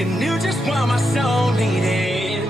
You knew just what my soul needed.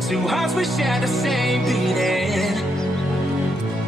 Two hearts we share the same beating.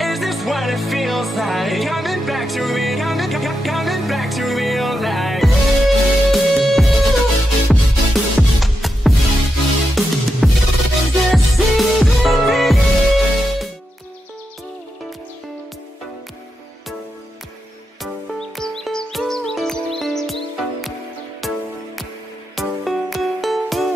Is this what it feels like? Coming back to real,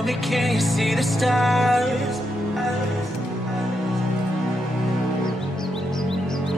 Tell me, can you see the stars?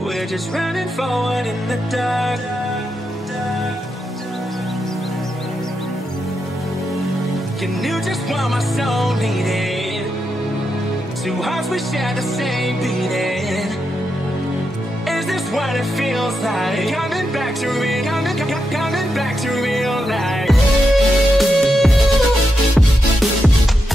We're just running forward in the dark. You knew just what my soul needed. Two hearts we share the same beating. Is this what it feels like? Coming back to coming, coming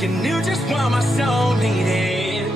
You knew just what my soul needed.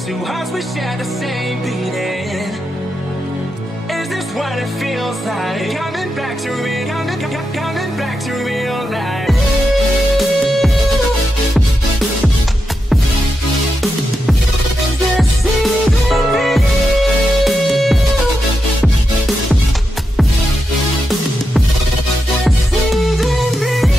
Two hearts we share the same beating. Is this what it feels like? Coming back to real, coming, coming life.